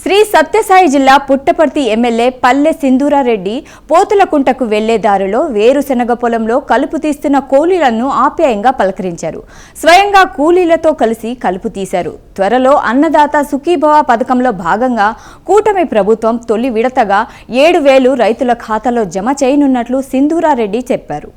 శ్రీ సత్యసాయి జిల్లా పుట్టపర్తి ఎమ్మెల్యే పల్లె సింధూరారెడ్డి పోతులకుంటకు వెళ్ళే దారిలో వేరుశనగ పొలంలో కలుపు తీస్తున్న కూలీలను ఆప్యాయంగా పలకరించారు. స్వయంగా కూలీలతో కలిసి కలుపు తీశారు. త్వరలో అన్నదాత సుఖీభవ పథకంలో భాగంగా కూటమి ప్రభుత్వం తొలి విడతగా ఏడు వేలు రైతుల ఖాతాలో జమ చేయనున్నట్లు సింధూరారెడ్డి చెప్పారు.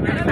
Yeah,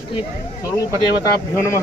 సి- స్వరూపదేవతాభ్యో నమ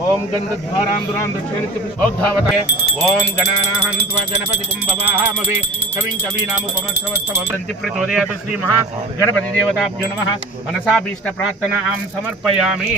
ఓం గంధద్వారాంధ్రాం దక్షిణౌద్ధావతే ఓం గణానాహం త్వా గణపతి కుంభవాహామవే కవిం కవీనాముపమశ్రవస్తవం దంతి ప్రచోదయాత్ శ్రీ మహా గణపతి దేవతాభ్యో నమ మనసాభీష్ట ప్రార్థనాం సమర్పయామి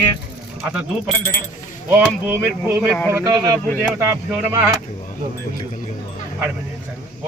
అత ధూప ఓం భూమిర్భూమిర్భవతో భూదేవతాభ్యో నమ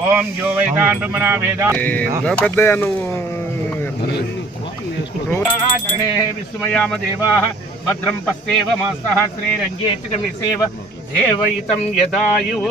ఓం యో వైదాన్ బ్రహ్మణా వేదా పెద్దయ్య నువ్వు क्रोधागणेः विस्मयाम देवाः भद्रं पश्येव मासहस्रेरङ्गे च गमिषेव देवयितं यदायुः।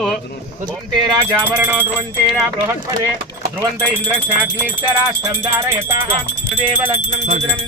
ध्रुवन्ते राजावरणो ध्रुवन्ते रा बृहस्पते, ध्रुवन्त इन्द्रश्चाग्निश्च राष्ट्रं धारयताः। तदेव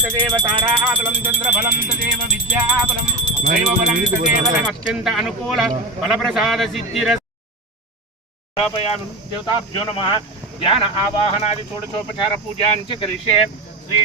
तदेव ताराबलं चन्द्रफलं, तदेव विद्याबलं दैवबलं, तदेव अत्यन्त अनुकूल फलप्रसादसिद्धिर स्थापयामि, देवताभ्यो नमः। ध्यान, आवाहनादि षोडशोपचारपूजाञ्च करिष्ये। श्री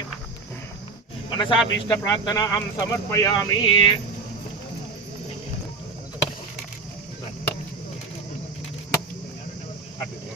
మనసాభీష్ట ప్రార్థన అహం సమర్పయామి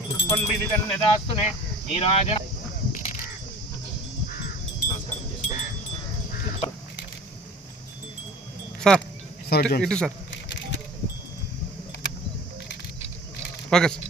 పుష్పన్విధన్యదాస్తునే నీరాజ సార్ సార్ ఇటు సార్ ఓకే సార్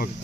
ఓకే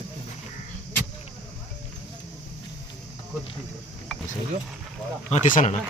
తీసానన్నా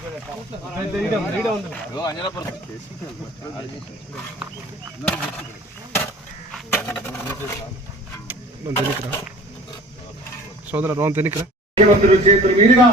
సోదర రోహన్ తెనికిరా ముఖ్యమంత్రి చేతుల మీదుగా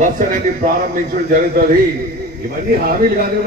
బస్సు అనేది ప్రారంభించడం జరుగుతుంది. ఇవన్నీ హామీలు కాదు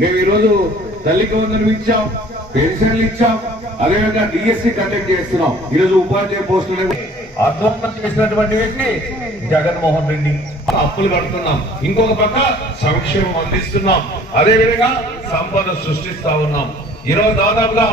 మేము ఈరోజు తల్లికి వందనం ఇచ్చాం పెన్షన్లు ఇచ్చాం అదేవిధంగా డిఎస్సి కండక్ట్ చేస్తున్నాం. ఈరోజు ఉపాధ్యాయ పోస్టులు అద్భుతం చేసినటువంటి వ్యక్తి జగన్మోహన్ రెడ్డి. అప్పులు కడుతున్నాం. ఇంకొక పక్క సంక్షేమం అందిస్తున్నాం. అదే విధంగా సంపద సృష్టిస్తా ఉన్నాం. ఈరోజు దాదాపుగా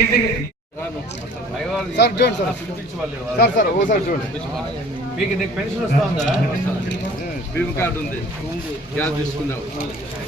ఈజీ సార్ చూడండి సార్. సార్ సార్ ఓ సార్ చూడండి. మీకు నీకు పెన్షన్ వస్తా ఉందా? బీమా కార్డు ఉంది. గ్యాస్ తీసుకున్నావు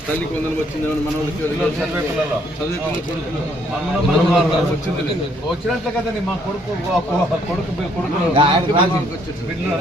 తల్లికి వందలు వచ్చింది మన వాళ్ళకి చదివే పిల్లలు. చదివే పిల్లలు వచ్చింది లేదు. వచ్చినట్లే కదండి మా కొడుకు కొడుకు కొడుకు బిల్లు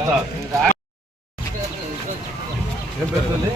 వస్తుంది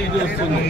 ఇది వస్తుంది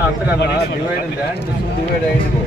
అంతకన్నా డివైడ్ ల్యాండ్ డివైడ్ అయ్యింది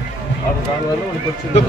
దానివల్ల వాళ్ళకి వచ్చింది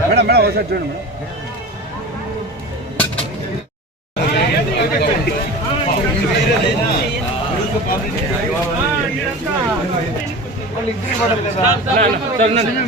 మేడం మేడం ఒకసారి చూడండి మేడం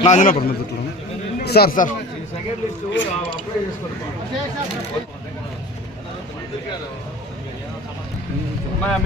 నాజన పడుతుంది సార్ సార్ మీ ఇంట్లో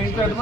పిల్లలు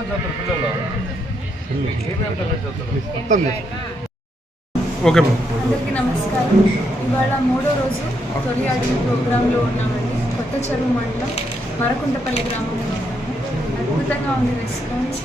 మొత్తం ఓకే మేడం అందరికీ నమస్కారం. ఇవాళ మూడో రోజు తొలి అడుగు ప్రోగ్రాంలో ఉన్నామండి. కొత్త చెరువు మండలం మరకుంటపల్లి గ్రామంలో ఉన్నాము. అద్భుతంగా ఉంది రెస్పాన్స్.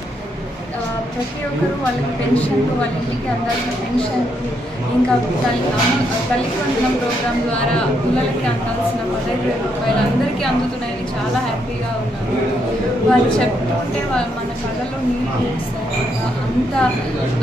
ప్రతి ఒక్కరూ వాళ్ళకి పెన్షన్లు వాళ్ళ ఇంటికి అందాల్సిన పెన్షన్ ఇంకా తల్లి తల్లికి వందనం ప్రోగ్రాం ద్వారా పిల్లలకి అందాల్సిన పదహైదు వేల రూపాయలు అందరికీ అందుతున్నాయని చాలా హ్యాపీగా ఉన్నారు వాళ్ళు చెప్తుంటే వాళ్ళు మన కళ్ళలో నీళ్ళు అంత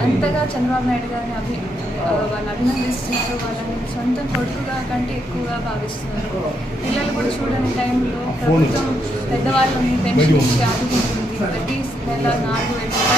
అంతగా చంద్రబాబు నాయుడు గారిని అభి వాళ్ళు అభినందిస్తున్నారు. వాళ్ళని సొంత కొడుకుగా కంటే ఎక్కువగా భావిస్తున్నారు. పిల్లలు కూడా చూడని టైంలో ప్రభుత్వం పెద్దవాళ్ళని పెన్షన్ ఇచ్చి ఆదుకుంటుంది. ప్రతి నెల నాలుగు వేల పెన్షన్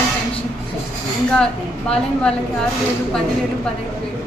ఇంకా బాలేని వాళ్ళకి ఆరు వేలు పదివేలు పదహైదు వేలు.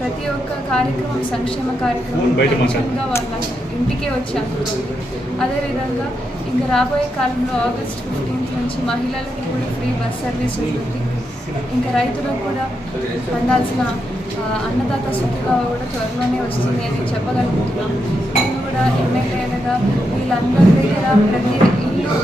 ప్రతి ఒక్క కార్యక్రమం సంక్షేమ కార్యక్రమం పెన్షన్గా వాళ్ళ ఇంటికే వచ్చి అందుతుంది అదేవిధంగా ఇంకా రాబోయే కాలంలో ఆగస్ట్ ఫిఫ్టీన్త్ నుంచి మహిళలకి కూడా ఫ్రీ బస్ సర్వీస్ ఉంటుంది. ఇంకా రైతులకు కూడా అందాల్సిన అన్నదాత సుఖిగా కూడా త్వరలోనే వస్తుంది అని చెప్పగలుగుతున్నాం. నేను కూడా ఎమ్మెల్యేలుగా వీళ్ళందరి దగ్గర ప్రతి ఇల్లు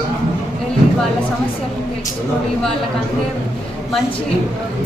వెళ్ళి వాళ్ళ సమస్యలను తెలుసుకొని వాళ్ళకి అందే మంచి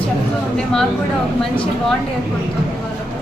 చెప్తూ ఉంటే మాకు కూడా ఒక మంచి బాండ్ ఏర్పడుతుంది వాళ్ళతో.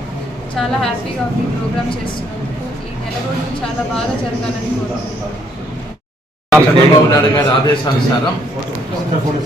చాలా హ్యాపీగా ఉంది ఈ ప్రోగ్రామ్ చేస్తున్నందుకు. ఈ నెల రోజులు చాలా బాగా జరగాలని కోరుకుంటున్నాను చంద్రబాబు నాయుడు గారి ఆదేశానుసారం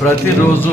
ప్రతిరోజు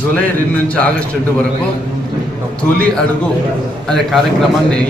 జూలై రెండు నుంచి ఆగస్టు రెండు వరకు తొలి అడుగు అనే కార్యక్రమాన్ని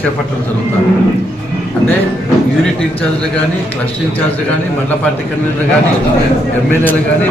చేపట్టడం జరుగుతుంది. అంటే యూనిట్ ఇన్ఛార్జ్లు కానీ క్లస్టర్ ఇన్ఛార్జ్లు కానీ మండల పార్టీ కన్వీనర్ కానీ ఎమ్మెల్యేలు కానీ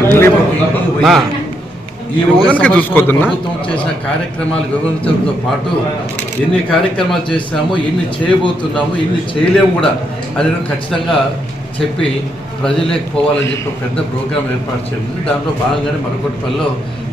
ఈ సంవత్సరంలో చూసుకోవద్దన్నా? ప్రభుత్వం చేసిన కార్యక్రమాలు వివరించడంతో పాటు ఎన్ని కార్యక్రమాలు చేస్తామో ఎన్ని చేయబోతున్నామో ఎన్ని చేయలేము కూడా అనేది ఖచ్చితంగా చెప్పి ప్రజలకు పోవాలని చెప్పి ఒక పెద్ద ప్రోగ్రాం ఏర్పాటు చేయండి దాంట్లో భాగంగానే మరొకటిపల్లిలో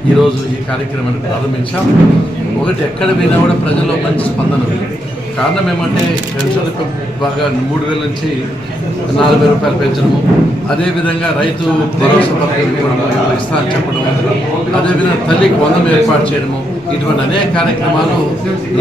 ఈరోజు ఈ కార్యక్రమాన్ని ప్రారంభించాం. ఒకటి ఎక్కడ పోయినా కూడా ప్రజల్లో మంచి స్పందన ఉంది. కారణం ఏమంటే పెన్షన్లకు బాగా మూడు వేల నుంచి నాలుగు వేల రూపాయలు పెంచడము. అదేవిధంగా రైతు భరోసా పథకం ఇవ్వడము, చెప్పడం. అదేవిధంగా తల్లికి వందం ఏర్పాటు చేయడము. ఇటువంటి అనేక కార్యక్రమాలు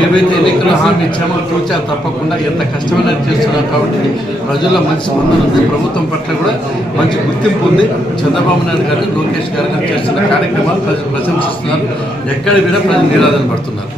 ఏవైతే ఎన్నికలు హామీ ఇచ్చామో చూచా తప్పకుండా ఎంత కష్టమైన చేస్తున్నాం కాబట్టి ప్రజల్లో మంచి స్పందన ఉంది. ప్రభుత్వం పట్ల కూడా మంచి గుర్తింపు ఉంది. చంద్రబాబు నాయుడు గారు లోకేష్ గారు చేస్తున్న కార్యక్రమాలు ప్రజలు ప్రశంసిస్తున్నారు. ఎక్కడ వినా ప్రజలు నిరాదన పడుతున్నారు.